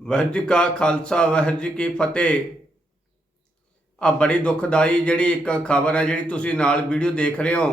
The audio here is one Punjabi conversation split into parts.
ਵਾਹਿਗੁਰੂ ਜੀ ਕਾ ਖਾਲਸਾ, ਵਾਹਿਗੁਰੂ ਜੀ ਕੀ ਫਤਿਹ। ਆ ਬੜੀ ਦੁਖਦਾਈ ਜਿਹੜੀ ਇੱਕ ਖਬਰ ਆ ਜਿਹੜੀ ਤੁਸੀਂ ਨਾਲ ਵੀਡੀਓ ਦੇਖ ਰਹੇ ਹੋ।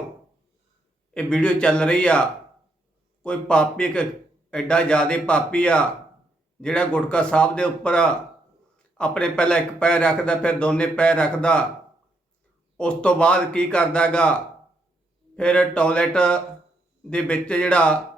ਇਹ ਵੀਡੀਓ ਚੱਲ ਰਹੀ ਆ। ਕੋਈ ਪਾਪੀ ਇੱਕ ਐਡਾ ਜ਼ਿਆਦਾ ਪਾਪੀ ਆ, ਜਿਹੜਾ ਗੁਟਕਾ ਸਾਹਿਬ ਦੇ ਉੱਪਰ ਆਪਣੇ ਪਹਿਲਾਂ ਇੱਕ ਪੈਰ ਰੱਖਦਾ, ਫਿਰ ਦੋਨੇ ਪੈਰ ਰੱਖਦਾ। ਉਸ ਤੋਂ ਬਾਅਦ ਕੀ ਕਰਦਾਗਾ ਫਿਰ ਟਾਇਲਟ ਦੇ ਵਿੱਚ ਜਿਹੜਾ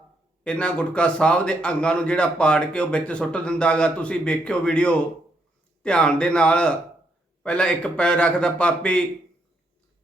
ਇਹਨਾਂ ਗੁਟਕਾ ਸਾਹਿਬ ਦੇ ਅੰਗਾਂ ਨੂੰ ਜਿਹੜਾ ਪਾੜ ਕੇ ਉਹ ਵਿੱਚ ਸੁੱਟ ਦਿੰਦਾਗਾ। ਤੁਸੀਂ ਵੇਖਿਓ ਵੀਡੀਓ। ਧਿਆਨ ਦੇ ਨਾਲ। ਪਹਿਲਾਂ ਇੱਕ ਪੈਰ ਰੱਖਦਾ ਪਾਪੀ।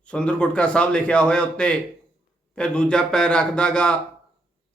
ਸੁੰਦਰ ਗੁਟਕਾ ਸਾਹਿਬ ਲਿਖਿਆ ਹੋਇਆ ਉੱਤੇ। ਫਿਰ ਦੂਜਾ ਪੈਰ ਰੱਖਦਾਗਾ।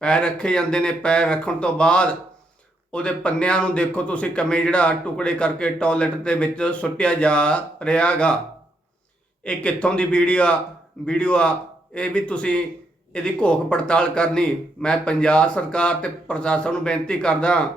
ਪੈਰ ਰੱਖੇ ਜਾਂਦੇ ਨੇ ਪੈਰ ਰੱਖਣ ਤੋਂ ਬਾਅਦ। ਉਹਦੇ ਪੰਨਿਆਂ ਨੂੰ ਦੇਖੋ ਤੁਸੀਂ ਕਿਵੇਂ ਜਿਹੜਾ ਟੁਕੜੇ ਕਰਕੇ ਟਾਇਲਟ ਦੇ ਵਿੱਚ ਸੁੱਟਿਆ ਜਾ ਰਿਹਾਗਾ। ਇਹ ਕਿੱਥੋਂ ਦੀ ਵੀਡੀਓ ਆ? ਵੀਡੀਓ ਆ। ਇਹ ਵੀ ਤੁਸੀਂ ਇਹਦੀ ਘੋਖ ਪੜਤਾਲ ਕਰਨੀ। ਮੈਂ ਪੰਜਾਬ ਸਰਕਾਰ ਤੇ ਪ੍ਰਸ਼ਾਸਨ ਨੂੰ ਬੇਨਤੀ ਕਰਦਾ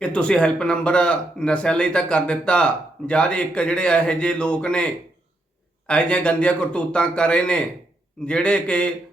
ਕਿ ਤੁਸੀਂ ਹੈਲਪ ਨੰਬਰ ਨਸ਼ਿਆਂ ਲਈ ਤਾਂ ਕਰ ਦਿੱਤਾ। ਜਦ ਇੱਕ ਜਿਹੜੇ ਇਹੋ ਜਿਹੇ ਲੋਕ ਨੇ, ਇਹੋ ਜਿਹੀਆਂ ਗੰਦੀਆਂ ਕਰਤੂਤਾਂ ਕਰ ਰਹੇ ਨੇ, ਜਿਹੜੇ ਕਿ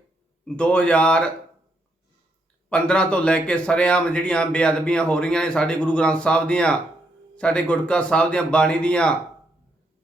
2015 ਤੋਂ ਲੈ ਕੇ ਸਰੇਆਮ ਜਿਹੜੀਆਂ ਬੇਅਦਬੀਆਂ ਹੋ ਰਹੀਆਂ ਨੇ ਸਾਡੇ ਗੁਰੂ ਗ੍ਰੰਥ ਸਾਹਿਬ ਦੀਆਂ, ਸਾਡੇ ਗੁਟਕਾ ਸਾਹਿਬ ਦੀਆਂ, ਬਾਣੀ ਦੀਆਂ,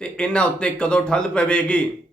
ਤੇ ਇਹਨਾਂ ਉੱਤੇ ਕਦੋਂ ਠੱਲ ਪਵੇਗੀ?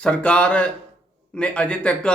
ਸਰਕਾਰ ਨੇ ਅਜੇ ਤੱਕ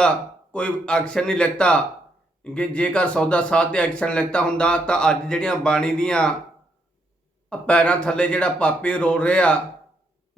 ਕੋਈ ਐਕਸ਼ਨ ਨਹੀਂ ਲਿੱਤਾ। ਕਿ ਜੇਕਰ ਸੌਦਾ ਸਾਧ ਤੇ ਐਕਸ਼ਨ ਲਿੱਤਾ ਹੁੰਦਾ, ਤਾਂ ਅੱਜ ਜਿਹੜੀਆਂ ਬਾਣੀ ਦੀਆਂ ਪੈਰਾਂ ਥੱਲੇ ਜਿਹੜਾ ਪਾਪੀ ਰੋਲ ਰਿਹਾ,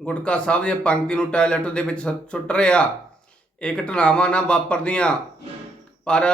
ਗੁਟਕਾ ਸਾਹਿਬ ਦੀ ਪੰਕਤੀ ਨੂੰ ਟਾਇਲਟ ਦੇ ਵਿੱਚ ਸੁੱਟ- ਸੁੱਟ ਰਿਹਾ, ਇਹ ਘਟਨਾਵਾਂ ਨਾ ਵਾਪਰਦੀਆਂ। ਪਰ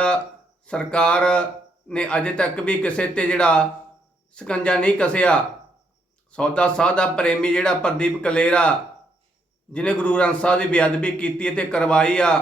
ਸਰਕਾਰ ਨੇ ਅਜੇ ਤੱਕ ਵੀ ਕਿਸੇ ਤੇ ਜਿਹੜਾ ਸਕੰਜਾ ਨਹੀਂ ਕਸਿਆ। ਸੌਦਾ ਸਾਧ ਦਾ ਪ੍ਰੇਮੀ ਜਿਹੜਾ ਪ੍ਰਦੀਪ ਕਲੇਰਾ ਜਿਹਨੇ ਗੁਰੂ ਗ੍ਰੰਥ ਸਾਹਿਬ ਦੀ ਬੇਅਦਬੀ ਕੀਤੀ ਹੈ ਤੇ ਕਰਵਾਈ ਆ,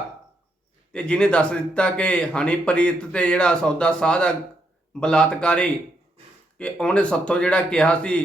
ਤੇ ਜਿਹਨੇ ਦੱਸ ਦਿੱਤਾ ਕਿ ਹਨੀਪ੍ਰੀਤ ਤੇ ਜਿਹੜਾ ਸੌਦਾ ਸਾਧ ਦਾ ਬਲਾਤਕਾਰੀ, ਕਿ ਉਹਨੇ ਸੱਥੋਂ ਜਿਹੜਾ ਕਿਹਾ ਸੀ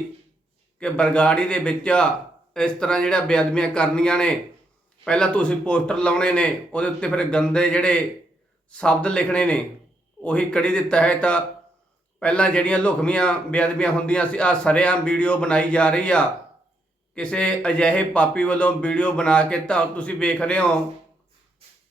ਕਿ ਬਰਗਾੜੀ ਦੇ ਵਿੱਚ ਇਸ ਤਰ੍ਹਾਂ ਜਿਹੜਾ ਬੇਅਦਬੀਆਂ ਕਰਨੀਆਂ ਨੇ, ਪਹਿਲਾਂ ਤੁਸੀਂ ਪੋਸਟਰ ਲਾਉਣੇ ਨੇ, ਉਹਦੇ ਉੱਤੇ ਫਿਰ ਗੰਦੇ ਜਿਹੜੇ ਸ਼ਬਦ ਲਿਖਣੇ ਨੇ, ਉਹੀ ਕੜੀ ਦੇ ਤਹਿਤ ਪਹਿਲਾਂ ਜਿਹੜੀਆਂ ਲੁਕਮੀਆਂ ਬੇਅਦਬੀਆਂ ਹੁੰਦੀਆਂ ਸੀ ਆ ਸਰੇਆਮ ਵੀਡੀਓ ਬਣਾਈ ਜਾ ਰਹੀ ਆ ਕਿਸੇ ਅਜਿਹੇ ਪਾਪੀ ਵੱਲੋਂ ਵੀਡੀਓ ਬਣਾ ਕੇ ਤਾਂ ਤੁਸੀਂ ਵੇਖ ਰਹੇ ਹੋ।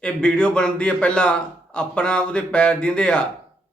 ਇਹ ਵੀਡੀਓ ਬਣਦੀ ਹੈ ਪਹਿਲਾਂ ਆਪਣਾ ਉਹਦੇ ਪੈਰ ਦਿੰਦੇ ਆ,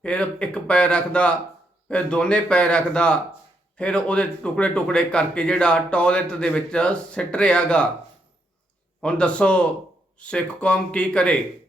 ਫਿਰ ਇੱਕ ਪੈਰ ਰੱਖਦਾ, ਫਿਰ ਦੋਨੇ ਪੈਰ ਰੱਖਦਾ, ਫਿਰ ਉਹਦੇ ਟੁਕੜੇ ਟੁਕੜੇ ਕਰਕੇ ਜਿਹੜਾ ਟਾਇਲਟ ਦੇ ਵਿੱਚ ਸਿੱਟ ਰਿਹਾਗਾ ਹੁਣ ਦੱਸੋ, ਸਿੱਖ ਕੌਮ ਕੀ ਕਰੇ?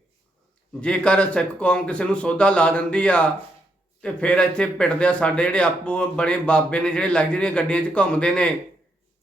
ਜੇਕਰ ਸਿੱਖ ਕੌਮ ਕਿਸੇ ਨੂੰ ਸੋਧਾ ਲਾ ਦਿੰਦੀ ਆ, ਤੇ ਫਿਰ ਇੱਥੇ ਪਿੱਟਦੇ ਆ ਸਾਡੇ ਜਿਹੜੇ ਆਪੋ ਬਣੇ ਬਾਬੇ ਨੇ ਜਿਹੜੇ ਲੱਗ ਜਿਹੜੀਆਂ ਗੱਡੀਆਂ 'ਚ ਘੁੰਮਦੇ ਨੇ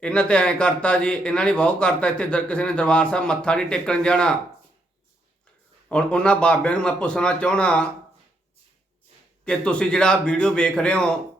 ਇਹਨਾਂ ਤੇ ਐਂ ਕਰਤਾ ਜੀ, ਇਹਨਾਂ ਨੇ ਬਹੁਤ ਕਰਤਾ, ਇੱਥੇ ਦਰ- ਕਿਸੇ ਨੇ ਦਰਬਾਰ ਸਾਹਿਬ ਮੱਥਾ ਨਹੀਂ ਟੇਕਣ ਜਾਣਾ। ਹੁਣ ਉਹਨਾਂ ਬਾਬਿਆਂ ਨੂੰ ਮੈਂ ਪੁੱਛਣਾ ਚਾਹਣਾ ਕਿ ਤੁਸੀਂ ਜਿਹੜਾ ਵੀਡੀਓ ਵੇਖ ਰਹੇ ਹੋ,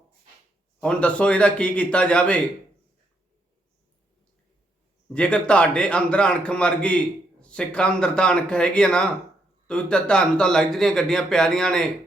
ਹੁਣ ਦੱਸੋ ਇਹਦਾ ਕੀ ਕੀਤਾ ਜਾਵੇ? ਜੇਕਰ ਤੁਹਾਡੇ ਅੰਦਰ ਅਣਖ ਮਰ ਗਈ ਸਿੱਖਾਂ ਅੰਦਰ ਤਾਂ ਅਣਖ ਹੈਗੀ ਆ ਨਾ, ਤੁਸੀਂ ਤਾਂ ਤੁਹਾਨੂੰ ਤਾਂ ਲਗਜ਼ਰੀਆਂ ਗੱਡੀਆਂ ਪਿਆਰੀਆਂ ਨੇ।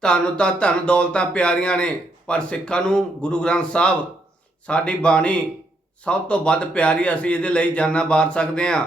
ਤੁਹਾਨੂੰ ਤਾਂ ਧਨ ਦੌਲਤਾਂ ਪਿਆਰੀਆਂ ਨੇ, ਪਰ ਸਿੱਖਾਂ ਨੂੰ ਗੁਰੂ ਗ੍ਰੰਥ ਸਾਹਿਬ ਸਾਡੀ ਬਾਣੀ ਸਭ ਤੋਂ ਵੱਧ ਪਿਆਰੀ ਅਸੀਂ ਇਹਦੇ ਲਈ ਜਾਨਾਂ ਵਾਰ ਸਕਦੇ ਹਾਂ।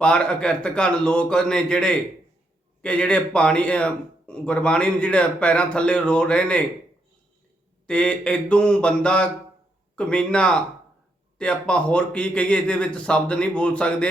ਪਰ ਅਕਿਰਤ ਅਕਿਰਤਕਨ ਲੋਕ ਨੇ ਜਿਹੜੇ ਕਿ ਜਿਹੜੇ ਪਾਣੀ ਗੁਰਬਾਣੀ ਨੂੰ ਜਿਹੜੇ ਪੈਰਾਂ ਥੱਲੇ ਰੋਲ ਰਹੇ ਨੇ ਤੇ ਇਦੋਂ ਬੰਦਾ ਕਮੀਨਾ ਤੇ ਆਪਾਂ ਹੋਰ ਕੀ ਕਹੀਏ, ਇਹਦੇ ਵਿੱਚ ਸ਼ਬਦ ਨਹੀਂ ਬੋਲ ਸਕਦੇ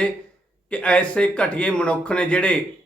ਕਿ ਐਸੇ ਘਟੀਏ ਮਨੁੱਖ ਨੇ ਜਿਹੜੇ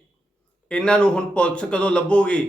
ਇਹਨਾਂ ਨੂੰ ਹੁਣ ਪੁਲਿਸ ਕਦੋਂ ਲੱਭੂਗੀ?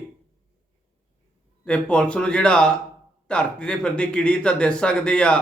ਤੇ ਪੁਲਿਸ ਨੂੰ ਜਿਹੜਾ ਧਰਤੀ ਦੇ ਫਿਰਦੀ ਕੀੜੀ ਤਾਂ ਦਿਸ ਸਕਦੇ ਆ।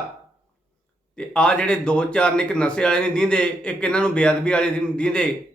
ਤੇ ਆ ਜਿਹੜੇ ਦੋ ਚਾਰ ਨੇ, ਇੱਕ ਨਸ਼ੇ ਵਾਲੇ ਨੇ ਦੀਂਦੇ, ਇੱਕ ਇਹਨਾਂ ਨੂੰ ਬੇਅਦਬੀ ਵਾਲੇ ਨੇ ਦੀਂਦੇ।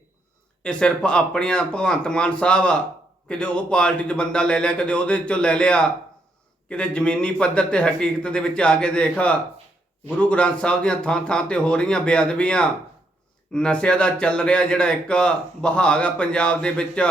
ਇਹ ਸਿਰਫ ਆਪਣੀਆਂ ਭਗਵੰਤ ਮਾਨ ਸਾਹਿਬ ਆ। ਕਦੇ ਉਹ ਪਾਰਟੀ 'ਚ ਬੰਦਾ ਲੈ ਲਿਆ ਕਦੇ ਉਹਦੇ 'ਚੋਂ ਲੈ ਲਿਆ। ਕਿਤੇ ਜ਼ਮੀਨੀ ਪੱਧਰ ਤੇ ਹਕੀਕਤ ਦੇ ਵਿੱਚ ਆ ਕੇ ਦੇਖ। ਗੁਰੂ ਗ੍ਰੰਥ ਸਾਹਿਬ ਦੀਆਂ ਥਾਂ ਥਾਂ ਤੇ ਹੋ ਰਹੀਆਂ ਬੇਅਦਬੀਆਂ। ਨਸ਼ਿਆਂ ਦਾ ਚੱਲ ਰਿਹਾ ਜਿਹੜਾ ਇੱਕ ਬਹਾਗ ਆ ਪੰਜਾਬ ਦੇ ਵਿੱਚ।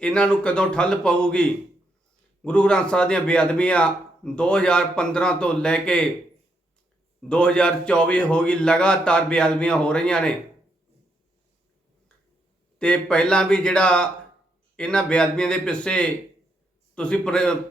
ਇਹਨਾਂ ਨੂੰ ਕਦੋਂ ਠੱਲ ਪਊਗੀ? ਗੁਰੂ ਗ੍ਰੰਥ ਸਾਹਿਬ ਦੀਆਂ ਬੇਅਦਬੀਆਂ 2015 ਤੋਂ ਲੈ ਕੇ 2024 ਹੋ ਗਈ, ਲਗਾਤਾਰ ਬੇਅਦਬੀਆਂ ਹੋ ਰਹੀਆਂ ਨੇ। ਤੇ ਪਹਿਲਾਂ ਵੀ ਜਿਹੜਾ ਇਹਨਾਂ ਬੇਅਦਬੀਆਂ ਦੇ ਪਿੱਛੇ ਤੁਸੀਂ ਪ੍ਰ-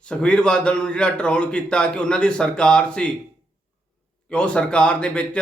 ਸੁਖਬੀਰ ਬਾਦਲ ਨੂੰ ਜਿਹੜਾ ਟਰੋਲ ਕੀਤਾ ਕਿ ਉਹਨਾਂ ਦੀ ਸਰਕਾਰ ਸੀ, ਕਿ ਉਹ ਸਰਕਾਰ ਦੇ ਵਿੱਚ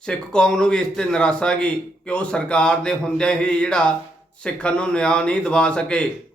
ਸਿੱਖ ਕੌਮ ਨੂੰ ਵੀ ਇਸ ਤੇ ਨਿਰਾਸ਼ਾ ਗਈ ਕਿ ਉਹ ਸਰਕਾਰ ਦੇ ਹੁੰਦਿਆਂ ਹੀ ਜਿਹੜਾ ਸਿੱਖਾਂ ਨੂੰ ਨਿਆਂ ਨਹੀਂ ਦਿਵਾ ਸਕੇ।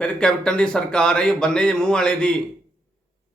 ਫਿਰ ਕੈਪਟਨ ਦੀ ਸਰਕਾਰ ਆਈ, ਬੰਨੇ ਦੇ ਮੂੰਹ ਵਾਲੇ ਦੀ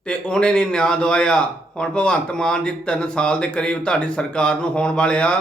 ਤੇ ਉਹਨੇ ਨਹੀਂ ਨਿਆਂ ਦਵਾਇਆ। ਹੁਣ ਭਗਵੰਤ ਮਾਨ ਜੀ 3 ਸਾਲ ਦੇ ਕਰੀਬ ਤੁਹਾਡੀ ਸਰਕਾਰ ਨੂੰ ਹੋਣ ਵਾਲੇ ਆ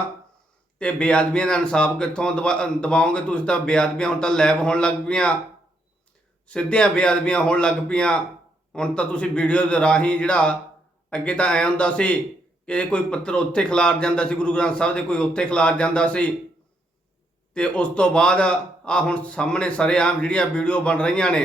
ਤੇ ਬੇਅਦਬੀਆਂ ਦਾ ਇਨਸਾਫ ਕਿੱਥੋਂ ਦਵਾ- ਦਿਵਾਓਗੇ ਤੁਸੀਂ ਤਾਂ ਬੇਅਦਬੀਆਂ ਹੁਣ ਤਾਂ ਲੈਬ ਹੋਣ ਲੱਗ ਪਈਆਂ, ਸਿੱਧੀਆਂ ਬੇਅਦਬੀਆਂ ਹੋਣ ਲੱਗ ਪਈਆਂ। ਹੁਣ ਤਾਂ ਤੁਸੀਂ ਵੀਡੀਓ ਦੇ ਰਾਹੀਂ ਜਿਹੜਾ ਅੱਗੇ ਤਾਂ ਐ ਹੁੰਦਾ ਸੀ ਕਿ ਕੋਈ ਪੱਤਰ ਉੱਥੇ ਖਿਲਾਰ ਜਾਂਦਾ ਸੀ, ਗੁਰੂ ਗ੍ਰੰਥ ਸਾਹਿਬ ਦੇ ਕੋਈ ਉੱਥੇ ਖਿਲਾਰ ਜਾਂਦਾ ਸੀ। ਤੇ ਉਸ ਤੋਂ ਬਾਅਦ ਆ ਹੁਣ ਸਾਹਮਣੇ ਸਰੇਆਮ ਜਿਹੜੀਆਂ ਵੀਡੀਓ ਬਣ ਰਹੀਆਂ ਨੇ,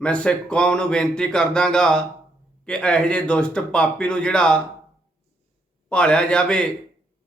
ਮੈਂ ਸਿੱਖ ਕੌਮ ਨੂੰ ਬੇਨਤੀ ਕਰਦਾਗਾ ਕਿ ਇਹੋ ਜਿਹੇ ਦੁਸ਼ਟ ਪਾਪੀ ਨੂੰ ਜਿਹੜਾ ਭਾਲਿਆ ਜਾਵੇ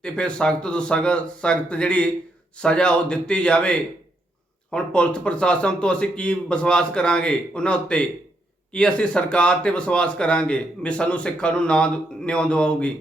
ਤੇ ਫਿਰ ਸਖਤ ਤੋਂ ਸਖਤ ਸਖਤ ਜਿਹੜੀ ਸਜ਼ਾ ਉਹ ਦਿੱਤੀ ਜਾਵੇ। ਹੁਣ ਪੁਲਿਸ ਪ੍ਰਸ਼ਾਸਨ ਤੋਂ ਅਸੀਂ ਕੀ ਵਿਸ਼ਵਾਸ ਕਰਾਂਗੇ ਉਹਨਾਂ ਉੱਤੇ? ਕੀ ਅਸੀਂ ਸਰਕਾਰ ਤੇ ਵਿਸ਼ਵਾਸ ਕਰਾਂਗੇ ਵੀ ਸਾਨੂੰ ਸਿੱਖਾਂ ਨੂੰ ਨਾ ਨਿਉ ਦਵਾਉਗੀ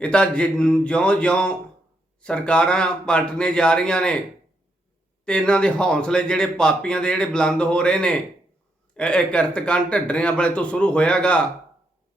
ਇਹ ਤਾਂ ਜਿਉਂ-ਜਿਉਂ ਸਰਕਾਰਾਂ ਪਲਟਨੇ ਜਾ ਰਹੀਆਂ ਨੇ ਤੇ ਇਹਨਾਂ ਦੇ ਹੌਸਲੇ ਜਿਹੜੇ ਪਾਪੀਆਂ ਦੇ ਜਿਹੜੇ ਬੁਲੰਦ ਹੋ ਰਹੇ ਨੇ, ਇਹ ਇਹ ਕਿਰਤਕਾਂ ਢੱਡਰੀਆਂ ਵਾਲੇ ਤੋਂ ਸ਼ੁਰੂ ਹੋਇਆਗਾ।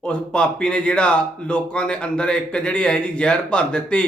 ਉਸ ਪਾਪੀ ਨੇ ਜਿਹੜਾ ਲੋਕਾਂ ਦੇ ਅੰਦਰ ਇੱਕ ਜਿਹੜੀ ਹੈ ਜੀ ਜ਼ਹਿਰ ਭਰ ਦਿੱਤੀ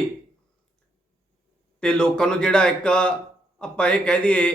ਤੇ ਲੋਕਾਂ ਨੂੰ ਜਿਹੜਾ ਇੱਕ ਆਪਾਂ ਇਹ ਕਹਿ ਦਈਏ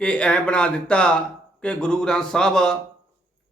ਕਿ ਐ ਬਣਾ ਦਿੱਤਾ ਕਿ ਗੁਰੂ ਗ੍ਰੰਥ ਸਾਹਿਬ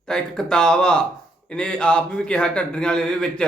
ਤਾਂ ਇੱਕ ਕਿਤਾਬ ਆ, ਇਹਨੇ ਆਪ ਵੀ ਕਿਹਾ ਢੱਡਰੀਆਂ ਵਾਲੇ ਦੇ ਵਿੱਚ।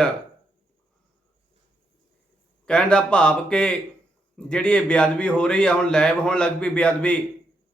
ਕਹਿਣ ਦਾ ਭਾਵ ਕਿ ਜਿਹੜੀ ਇਹ ਬੇਅਦਬੀ ਹੋ ਰਹੀ ਆ, ਹੁਣ ਲਾਈਵ ਹੋਣ ਲੱਗ ਪਈ ਬੇਅਦਬੀ।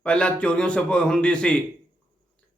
ਪਹਿਲਾਂ ਚੋਰੀਆਂ ਸਭ ਹੁੰਦੀ ਸੀ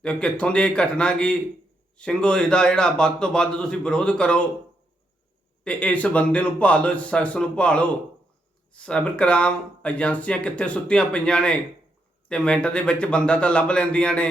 ਤੇ ਕਿੱਥੋਂ ਦੀ ਇਹ ਘਟਨਾ ਗਈ ਸਿੰਘੋ, ਇਹਦਾ ਜਿਹੜਾ ਵੱਧ ਤੋਂ ਵੱਧ ਤੁਸੀਂ ਵਿਰੋਧ ਕਰੋ ਤੇ ਇਸ ਬੰਦੇ ਨੂੰ ਭਾਲੋ, ਇਸ ਸ਼ਖਸ ਨੂੰ ਭਾਲੋ। ਸਾਈਬਰ ਕ੍ਰਾਈਮ ਏਜੰਸੀਆਂ ਕਿੱਥੇ ਸੁੱਤੀਆਂ ਪਈਆਂ ਨੇ? ਤੇ ਮਿੰਟ ਦੇ ਵਿੱਚ ਬੰਦਾ ਤਾਂ ਲੱਭ ਲੈਂਦੀਆਂ ਨੇ।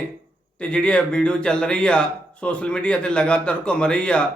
ਤੇ ਜਿਹੜੀ ਇਹ ਵੀਡੀਓ ਚੱਲ ਰਹੀ ਆ, ਸੋਸ਼ਲ ਮੀਡੀਆ ਤੇ ਲਗਾਤਾਰ ਘੁੰਮ ਰਹੀ ਆ,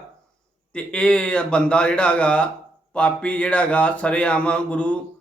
ਤੇ ਇਹ ਬੰਦਾ ਜਿਹੜਾ ਹੈਗਾ ਪਾਪੀ ਜਿਹੜਾ ਹੈਗਾ, ਸਰੇਆਮ ਗੁਰੂ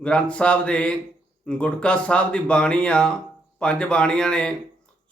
ਗ੍ਰੰਥ ਸਾਹਿਬ ਦੇ, ਗੁਟਕਾ ਸਾਹਿਬ ਦੀ ਬਾਣੀ ਆ, ਪੰਜ ਬਾਣੀਆਂ ਨੇ,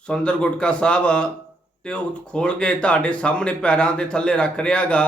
ਸੁੰਦਰ ਗੁਟਕਾ ਸਾਹਿਬ, ਤੇ ਉਹ ਖੋਲ ਕੇ ਤੁਹਾਡੇ ਸਾਹਮਣੇ ਪੈਰਾਂ ਦੇ ਥੱਲੇ ਰੱਖ ਰਿਹਾਗਾ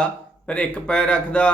ਫਿਰ ਇੱਕ ਪੈਰ ਰੱਖਦਾ,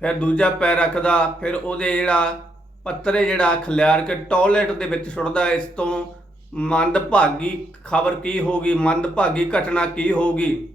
ਫਿਰ ਦੂਜਾ ਪੈਰ ਰੱਖਦਾ, ਫਿਰ ਉਹਦੇ ਜਿਹੜਾ ਪੱਤਰੇ ਜਿਹੜਾ ਖਿਲਾਰ ਕੇ ਟਾਇਲਟ ਦੇ ਵਿੱਚ ਸੁੱਟਦਾ, ਇਸ ਤੋਂ ਮੰਦਭਾਗੀ ਖਬਰ ਕੀ ਹੋਗੀ ਮੰਦਭਾਗੀ ਘਟਨਾ ਕੀ ਹੋਗੀ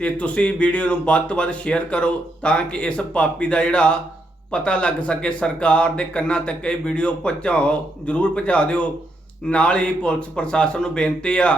ਤੇ ਤੁਸੀਂ ਵੀਡੀਓ ਨੂੰ ਵੱਧ ਤੋਂ ਵੱਧ ਸ਼ੇਅਰ ਕਰੋ ਤਾਂ ਕਿ ਇਸ ਪਾਪੀ ਦਾ ਜਿਹੜਾ ਪਤਾ ਲੱਗ ਸਕੇ, ਸਰਕਾਰ ਦੇ ਕੰਨਾਂ ਤੱਕ ਇਹ ਵੀਡੀਓ ਪਹੁੰਚਾਓ, ਜਰੂਰ ਪਹੁੰਚਾ ਦਿਓ। ਨਾਲ ਹੀ ਪੁਲਿਸ ਪ੍ਰਸ਼ਾਸਨ ਨੂੰ ਬੇਨਤੀ ਆ,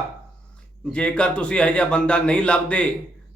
ਜੇਕਰ ਤੁਸੀਂ ਇਹੋ ਜਿਹਾ ਬੰਦਾ ਨਹੀਂ ਲੱਭਦੇ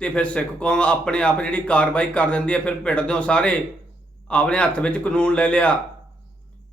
ਤੇ ਫਿਰ ਸਿੱਖ ਕੌਮ ਆਪਣੇ ਆਪ ਜਿਹੜੀ ਕਾਰਵਾਈ ਕਰ ਦਿੰਦੀ ਹੈ ਫਿਰ ਭਿੜਦੇ ਹੋ ਸਾਰੇ ਆਪਣੇ ਹੱਥ ਵਿੱਚ ਕਾਨੂੰਨ ਲੈ ਲਿਆ।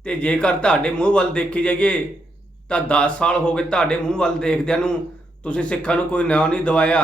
ਤੇ ਜੇਕਰ ਤੁਹਾਡੇ ਮੂੰਹ ਵੱਲ ਦੇਖੀ ਜਾਈਏ, ਤਾਂ 10 ਸਾਲ ਹੋ ਗਏ ਤੁਹਾਡੇ ਮੂੰਹ ਵੱਲ ਦੇਖਦਿਆਂ ਨੂੰ ਤੁਸੀਂ ਸਿੱਖਾਂ ਨੂੰ ਕੋਈ ਨਿਆਂ ਨਹੀਂ ਦਵਾਇਆ।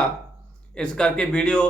ਇਸ ਕਰਕੇ ਵੀਡੀਓ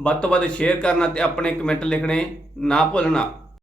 ਵੱਧ ਤੋਂ ਵੱਧ ਸ਼ੇਅਰ ਕਰਨਾ ਤੇ ਆਪਣੇ ਕਮੈਂਟ ਲਿਖਣੇ ਨਾ ਭੁੱਲਣਾ।